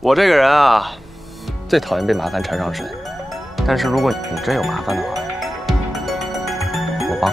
我这个人啊，最讨厌被麻烦缠上身。但是如果你真有麻烦的话，我帮。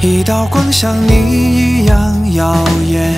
一道光像你一样耀眼，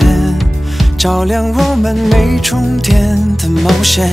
照亮我们没终点的冒险。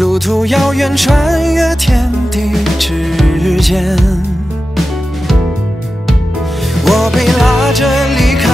路途遥远，穿越天地之间。我被拉着离开，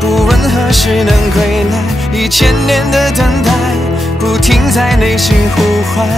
不问何时能归来。一千年的等待，不停在内心呼唤。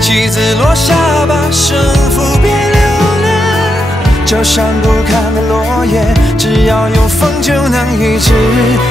棋子落下，吧胜负别留恋。就像不堪的落叶，只要有风就能一直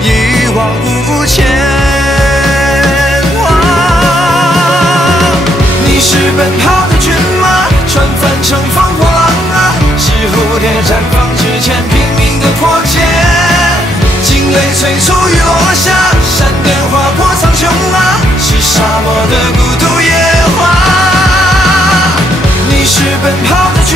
一往无前。是奔跑的骏马，穿翻乘风破浪啊！是蝴蝶绽放之前拼命的破茧，惊雷催促雨落下，闪电划破苍穹啊！是沙漠的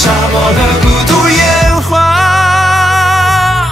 沙漠的孤独烟花，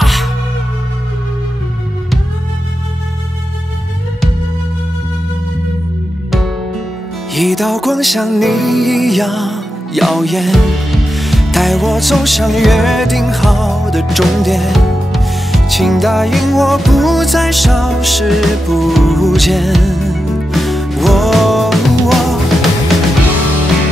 一道光像你一样耀眼，带我走向约定好的终点。请答应我，不再消失不见。我。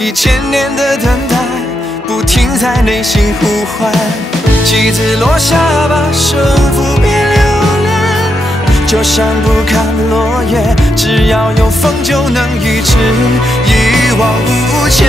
一千年的等待，不停在内心呼唤。棋子落下，吧胜负别留恋。就像不堪落叶，只要有风就能一直一往无前。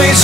惊雷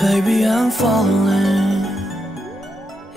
Baby, I'm falling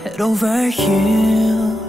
head over heels.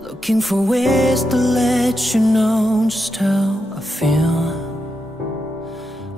Looking for ways to let you know just how I feel.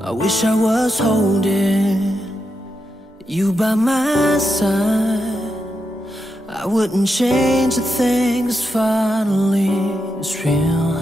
I wish I was holding you by my side. I wouldn't change a thing, cause finally it's real.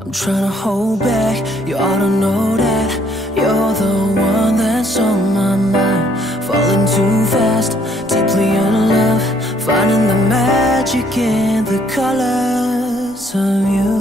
I'm trying to hold back, you ought to know that you're the one that's on my mind. Falling too fast, deeply in love. Finding the magic in the colors of you.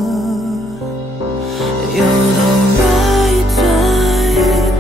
You're the right time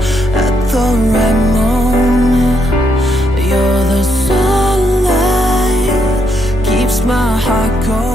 at the right moment. You're the sunlight, keeps my heart cold.